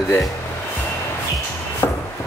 the day.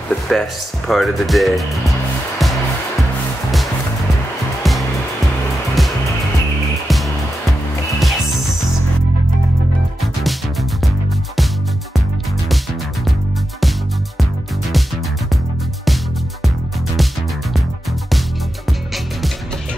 The best part of the day.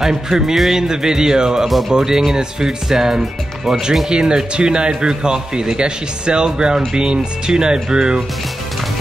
I'm premiering the video about Boding and his food stand while drinking their two night brew coffee. They actually sell ground beans, two night brew.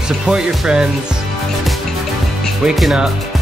Support your friends. Waking up.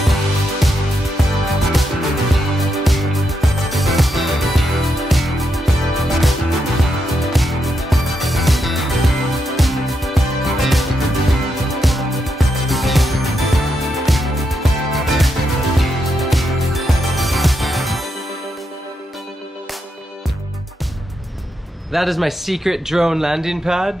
That is my secret drone landing pad.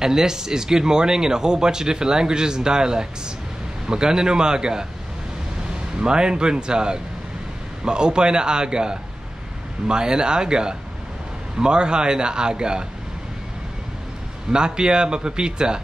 And this is good morning in a whole bunch of different languages and dialects. Magandang umaga. Mayan buntag. Maopay na aga. Mayan aga. Marhay na aga. Mapia mapapita.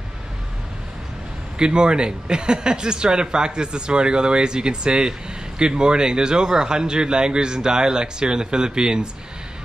Good morning. Just trying to practice this morning all the ways you can say good morning. There's over a hundred languages and dialects here in the Philippines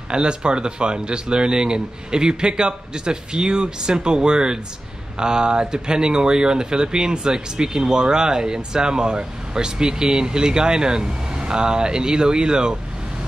and that's part of the fun just learning. And if you pick up just a few simple words uh, depending on where you're in the Philippines like speaking Waray in Samar or speaking Hiligaynon uh, in Iloilo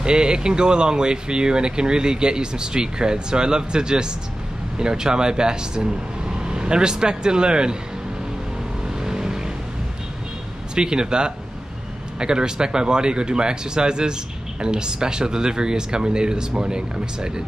it, it, can go a long way for you and it can really get you some street cred. So I love to just you know try my best and and respect and learn. Speaking of that I gotta respect my body go do my exercises and then a special delivery is coming later this morning. I'm excited.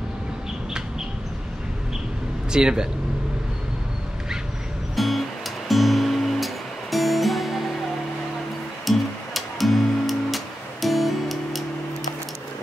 See you in a bit.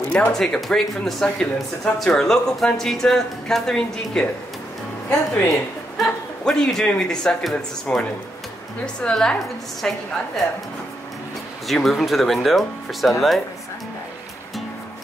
We now take a break from the succulents to talk to our local plantita, Catherine Deacon. Catherine, what are you doing with these succulents this morning? They're still alive, we're just checking on them. Did you move them to the window for sunlight? Yeah, for sunlight.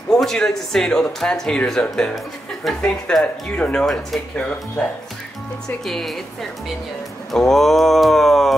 What would you like to say to all the plant haters out there who think that you don't know how to take care of plants? It's okay, it's their opinion. Oh.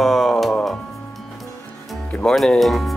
Good morning. Morning.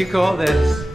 You call this?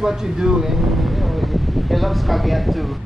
Likes what you do and you know, he loves Kagiat too.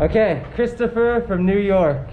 Okay, Christopher from New York.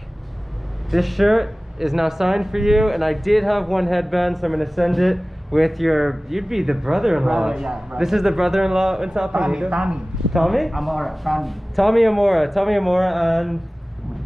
This shirt is now signed for you, and I did have one headband, so I'm gonna send it with your. You'd be the brother-in-law. Brother, yeah, brother. This is the brother-in-law. What's up, Tommy. Tommy. Tommy? Amora, Tommy. Tommy Amora. Tommy Amora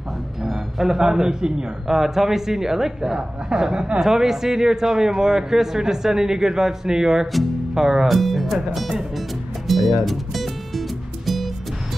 and and the Tommy father. Senior. Uh, Tommy Senior. I like that. Yeah. Tommy Senior, Tommy Amora. Chris, we're just sending you good vibes to New York. Power on. Ayan.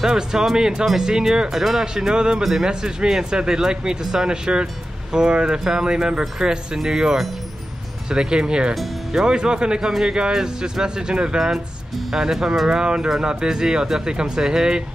That was Tommy and Tommy Senior. I don't actually know them, but they messaged me and said they'd like me to sign a shirt for their family member Chris in New York. So they came here. You're always welcome to come here, guys. Just message in advance. And if I'm around or not busy, I'll definitely come say hey.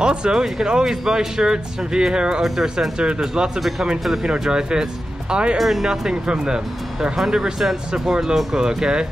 Also, you can always buy shirts from Viajero Outdoor Center. There's lots of becoming Filipino dry fits. I earn nothing from them. They're 100% support local, okay?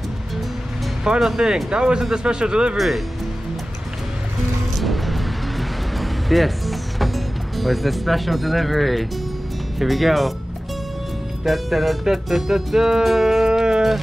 Final thing, that wasn't the special delivery. This was the special delivery. Here we go. Da, da, da, da, da, da.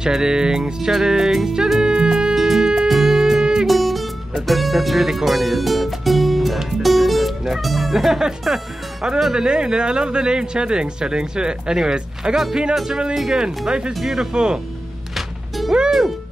Cheddings, cheddings, cheddings! That, that, that's really corny, isn't it? No. I don't know the name. I love the name Cheddings. Cheddings. Anyways, I got peanuts from Iligan. Life is beautiful. Woo!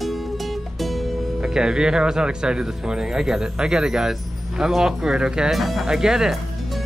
Okay, Viajero's not excited this morning. I get it. I get it, guys. I'm awkward, okay? I get it.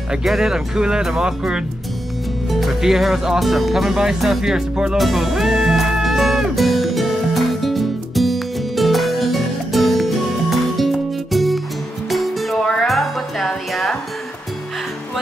I get it. I'm cool it. I'm awkward. But Viajero's awesome. Come and buy stuff here. Support local. Woo!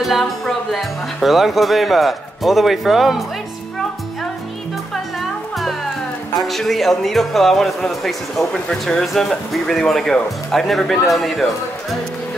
Walang problema. Walang problema. All the way from? Oh, it's from El Nido, Palawan. Actually, El Nido Palawan is one of the places open for tourism. We really want to go. I've never been to oh, El Nido.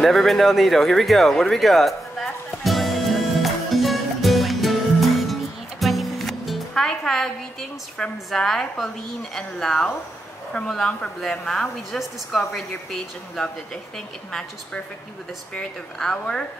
Never been to El Nido. Here we go. What do we got? The last time I was in Hi Kyle, greetings from Zai, Pauline, and Lau from Walang Problema. We just discovered your page and loved it. I think it matches perfectly with the spirit of our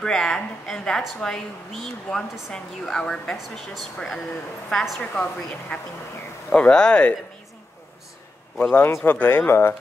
brand and that's why we want to send you our best wishes for a fast recovery and happy new year. All right. Amazing pose. Walang problema.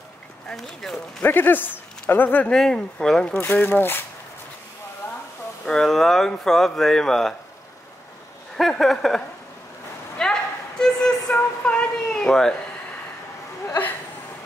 El Nido. Look at this. I love that name. Walang problema. Walang problema. Yeah, this is so funny. what?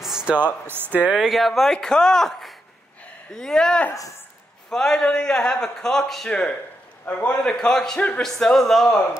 Stop staring at my cock! Yes! Finally, I have a cock shirt. I wanted a cock shirt for so long.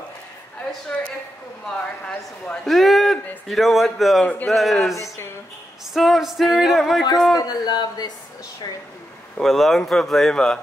I'm sure if Kumar has one, Dude, this, you know what though? That love is. it too. Stop staring at my Kumar's cock! gonna love this shirt. Walang problema.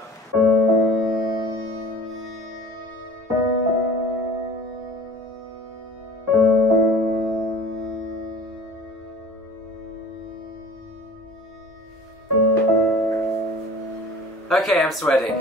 Okay, I'm sweating.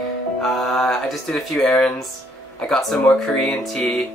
Uh, I just did a few errands. I got some more Korean tea.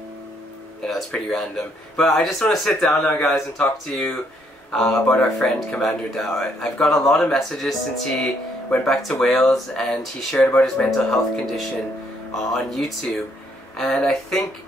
Yeah, that's pretty random. But I just want to sit down now, guys, and talk to you uh, about our friend Commander Daot. I've got a lot of messages since he went back to Wales and he shared about his mental health condition uh, on YouTube. And I think,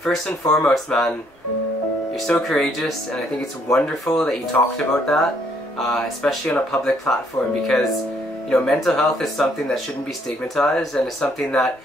first and foremost, man, you're so courageous, and I think it's wonderful that you talked about that, uh, especially on a public platform, because you know mental health is something that shouldn't be stigmatized, and it's something that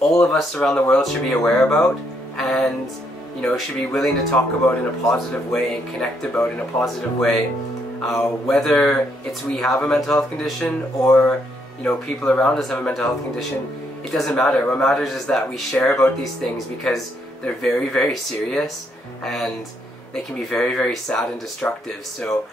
all of us around the world should be aware about, and you know should be willing to talk about in a positive way and connect about in a positive way, uh, whether it's we have a mental health condition or you know people around us have a mental health condition. It doesn't matter. What matters is that we share about these things because they're very, very serious and they can be very, very sad and destructive. So,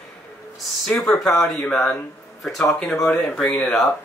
super proud of you, man, for talking about it and bringing it up.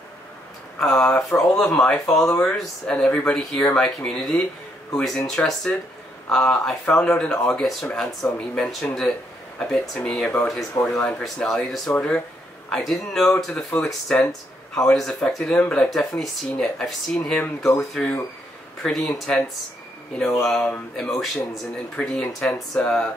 Uh, for all of my followers and everybody here in my community who is interested, uh, I found out in August from Anselm, he mentioned it a bit to me about his borderline personality disorder. I didn't know to the full extent how it has affected him, but I've definitely seen it. I've seen him go through pretty intense, you know, um, emotions and, and pretty intense, uh,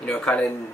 you know, kind of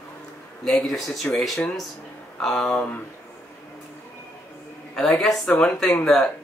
negative situations. Um, and I guess the one thing that,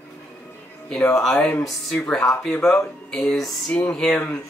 you know, I'm super happy about is seeing him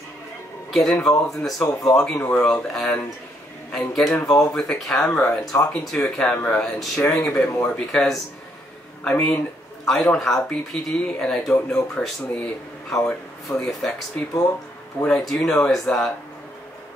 get involved in this whole vlogging world and and get involved with a camera and talking to a camera and sharing a bit more because I mean I don't have BPD and I don't know personally how it fully affects people. But what I do know is that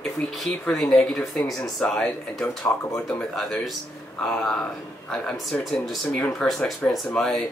if we keep really negative things inside and don't talk about them with others uh, I- I'm certain just some even personal experience of my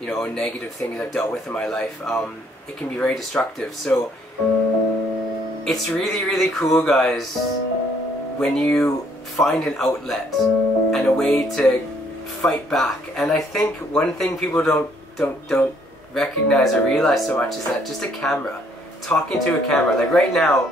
you know negative things I've dealt with in my life um, it can be very destructive. So it's really really cool guys when you find an outlet and a way to fight back. And i think one thing people don't don't don't recognize or realize so much is that just a camera talking to a camera like right now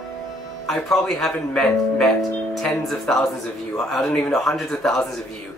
i probably haven't met met tens of thousands of you. I don't even know hundreds of thousands of you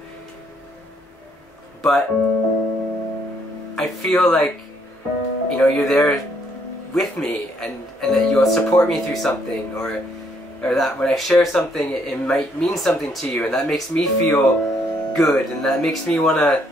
but I feel like you know you're there with me and, and that you'll support me through something or or that when I share something it, it might mean something to you and that makes me feel good and that makes me want to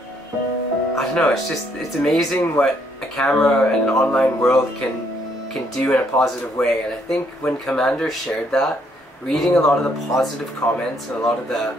I don't know it's just it's amazing what a camera and an online world can can do in a positive way. And I think when Commander shared that reading a lot of the positive comments and a lot of the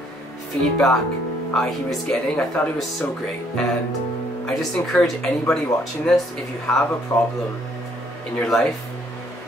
feedback uh, he was getting. I thought it was so great. And I just encourage anybody watching this if you have a problem in your life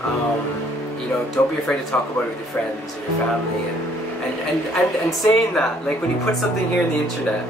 um, you know don't be afraid to talk about it with your friends or your family. And, and, and, and, and saying that like when you put something here in the internet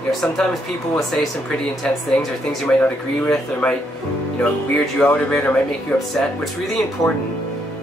you know sometimes people will say some pretty intense things or things you might not agree with or might you know weird you out a bit or might make you upset. What's really important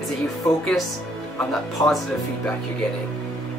is that you focus on that positive feedback you're getting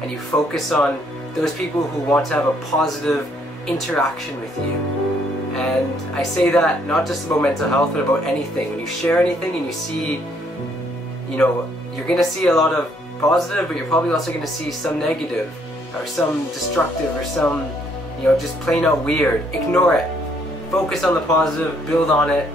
and you focus on those people who want to have a positive interaction with you. And I say that not just about mental health but about anything. When you share anything and you see you know you're gonna see a lot of positive but you're probably also gonna see some negative or some destructive or some you know just plain out weird. Ignore it. Focus on the positive build on it.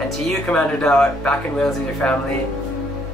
And to you Commander Daot back in Wales with your family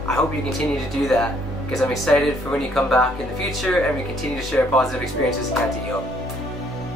I hope you continue to do that because I'm excited for when you come back in the future and we continue to share positive experiences in County Hill.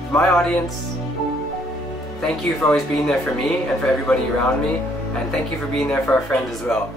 For my audience, thank you for always being there for me and for everybody around me and thank you for being there for our friend as well.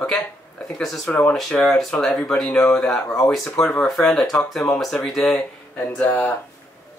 Okay, I think that's just what I want to share. I just want to let everybody know that we're always supportive of our friend. I talk to him almost every day and uh,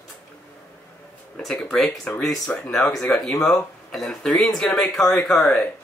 I'm going to take a break because I'm really sweating now because I got emo and then Three's going to make kare kare.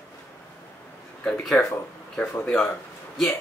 Gotta be careful. Careful with the arm. Yeah!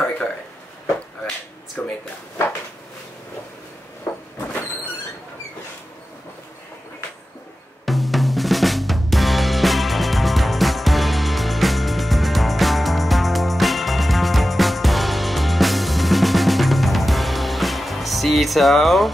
Kare kare. Alright, let's go make that. Sito,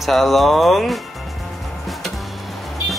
talong,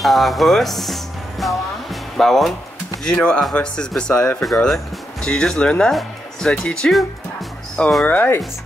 ahus, Bawang. bawang. Did you know ahus is Bisaya for garlic? Did you just learn that? Did I teach you? Alright.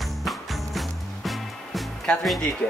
Catherine Deacon,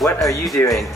what are you doing?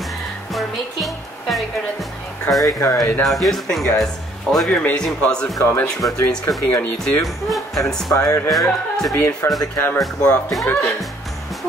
We're making kare-kare tonight. Kare kare. Now here's the thing guys. All of your amazing positive comments about Doreen's cooking on YouTube have inspired her to be in front of the camera more often cooking.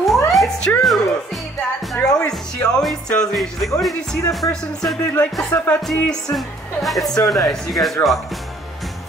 What? It's true! That? You're always, she always tells me, she's like, oh, did you see that person said they like the sapatis? And it's so nice, you guys rock.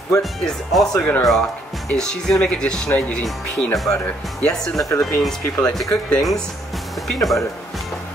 What is also gonna rock is she's gonna make a dish tonight using peanut butter. Yes, in the Philippines, people like to cook things with peanut butter.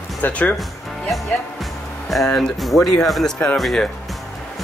Is that true? Yep, yep. And what do you have in this pan over here?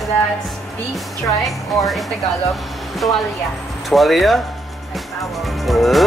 That's beef tripe or in Tagalog, tuwalya. Tuwalya?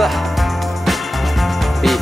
Like. Beef.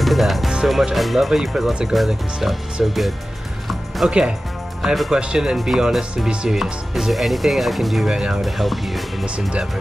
Look at that, so much. I love how you put lots of garlic and stuff. So good. Okay, I have a question and be honest and be serious. Is there anything I can do right now to help you in this endeavor?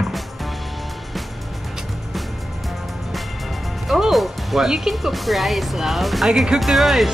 Oh, What? you can cook rice, love. I can cook the rice!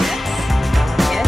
Yes.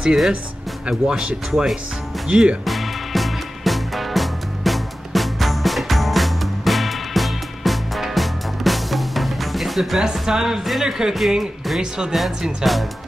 See this? I washed it twice. Yeah! It's the best time of dinner cooking, graceful dancing time.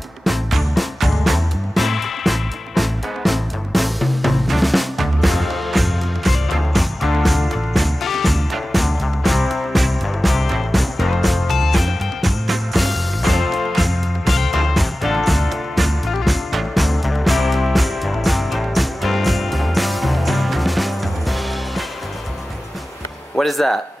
What is that?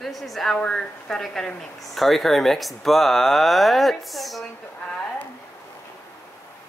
This is our kare kare mix. Kare kare mix, but... We're going to add.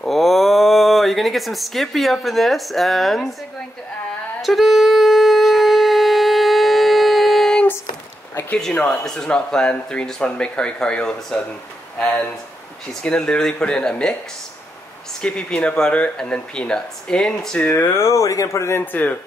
Oh, you're gonna get some Skippy up in this and... Next, we're going to add. Cha-dings! I kid you not, this was not planned. Therese just wanted to make kare kare all of a sudden. And she's gonna literally put in a mix, Skippy peanut butter, and then peanuts. Into, what are you gonna put it into?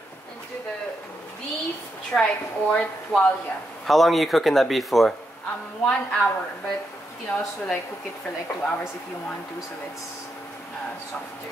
Into the beef tripe or tuwalya. How long are you cooking that beef for? Um, one hour, but you can also like cook it for like two hours if you want to, so it's uh, softer.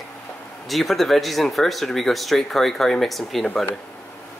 Do you put the veggies in first, or do we go straight kare kare mix and peanut butter?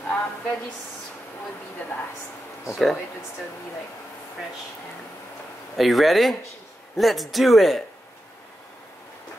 Um, veggies would be the last, so Okay. it would still be like fresh and Are you ready? Let's do it!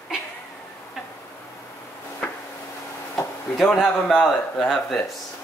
we don't have a mallet, but I have this.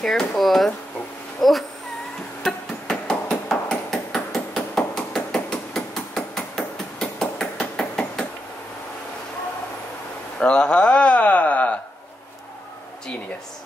Careful. Oh. Aha! Genius.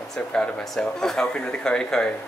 I'm so proud of myself. I'm helping with the kare kare.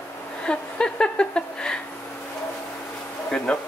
Good enough.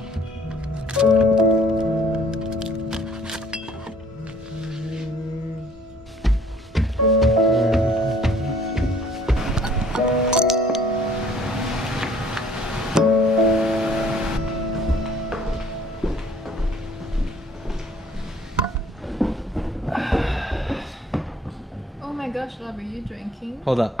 My gosh, love, are you drinking? Hold up.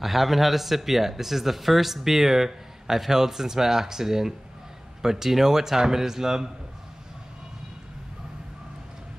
I haven't had a sip yet. This is the first beer I've held since my accident. But do you know what time it is, love?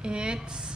It's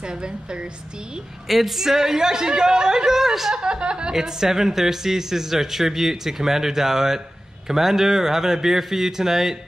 7.30. It's uh, you actually go. Oh my gosh! It's 7.30. This is our tribute to Commander Daot. Commander, we're having a beer for you tonight.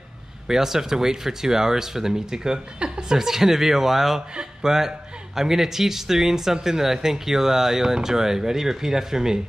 We also have to wait for two hours for the meat to cook, so it's gonna be a while. But I'm gonna teach Thureen something that I think you'll uh, you'll enjoy. Ready? Repeat after me.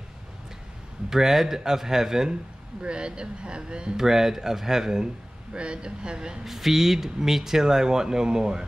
Bread of heaven, Bread of heaven. bread of heaven. Bread of heaven. Feed me till I want no more.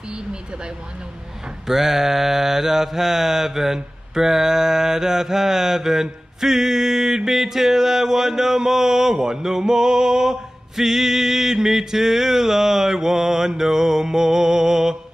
Feed me till I want no more. Bread of heaven, bread of heaven, feed me till I want no more, want no more. Feed me till I want no more.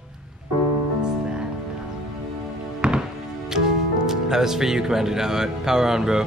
That? That was for you, Commander Daot. Power on, bro.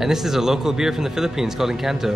And this is a local beer from the Philippines called Engkanto.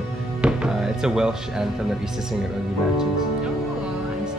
Uh, it's a Welsh anthem that we used to sing at rugby matches. Oh, I see.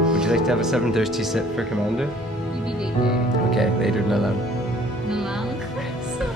Okay. Would you like to have a 730 sip for Commander? Maybe later. Okay, later, no love. No lang. so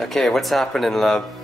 Okay, what's happening, love?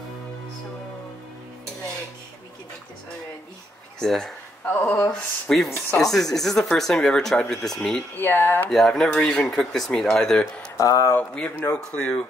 Yeah. Oh, We've soft. this is is this the first time we've ever tried with this meat? Yeah. Yeah, I've never even cooked this meat either. Uh, we have no clue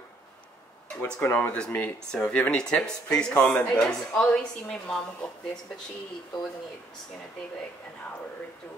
what's going on with this meat. So if you have any tips, please I just- comment I them. just always see my mom cook this, but she told me it's gonna take like an hour or two.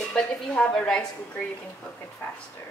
If, but if you have a rice cooker, you can cook it faster.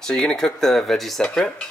So you're gonna cook the veggies separate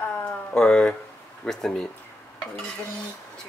Um, or with the meat? we even need to.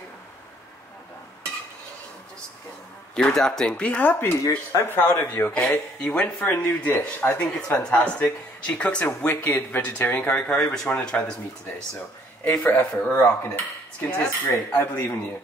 Hold on. I'm just gonna. You're adapting. Be happy. You're, I'm proud of you. Okay, you went for a new dish. I think it's fantastic. She cooks a wicked vegetarian kare kare, but she wanted to try this meat today. So A for effort. We're rocking it. It's gonna Yeah. taste great. I believe in you.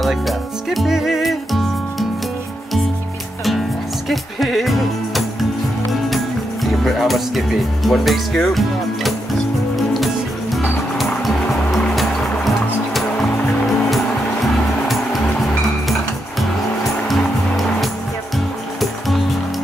I like that. Skippy. Skippy. You can put how much Skippy? One big scoop.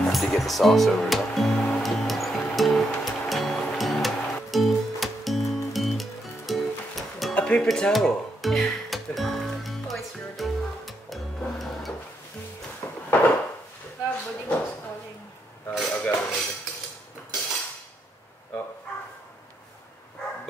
Have to get the sauce over though. A paper towel.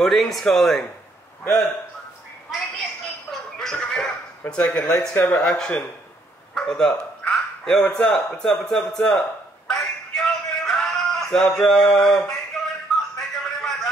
Boding's calling. Good. One second. Lights, camera, action. Hold up. Yo, what's up? What's up? What's up? What's up? What's up, bro?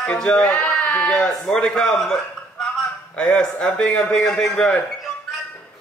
Good job. Congrats. More to come. Mo- ah, Ayos. I'm ping, I'm ping, I'm ping, Brad.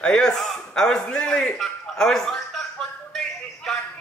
Ayos. Ah, I was literally, I was,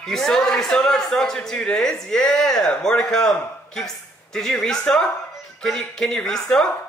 you sold, you sold out stocks for two days? Yeah. More to come. Keeps, did you restock? Can you, can you restock?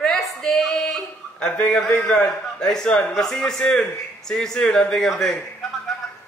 Rest day! I'm ping, I'm ping, Brad. Nice one. We'll see you soon. See you soon. I'm ping, I'm ping.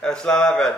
Oh, Salamat, Brad.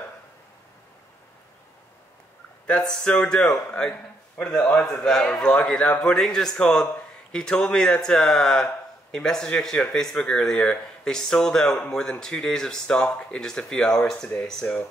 That's so dope. I, what are the odds of that? We're vlogging. Now, Boding just called. He told me that uh, he messaged me actually on Facebook earlier. They sold out more than two days of stock in just a few hours today. So,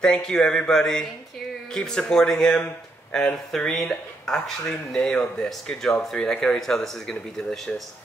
thank you, everybody. Thank you. Keep supporting him. And Therine actually nailed this. Good job, Therine. I can already tell this is going to be delicious.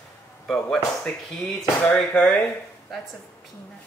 But what's the key to kare kare? Lots of peanut.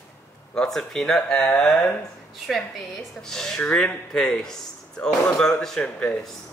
Lots of peanut and Shrimp paste, of course. shrimp paste. It's all about the shrimp paste.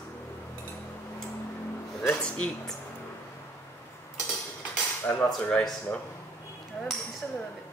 Let's eat. And lots of rice, no? Oh, just a little bit.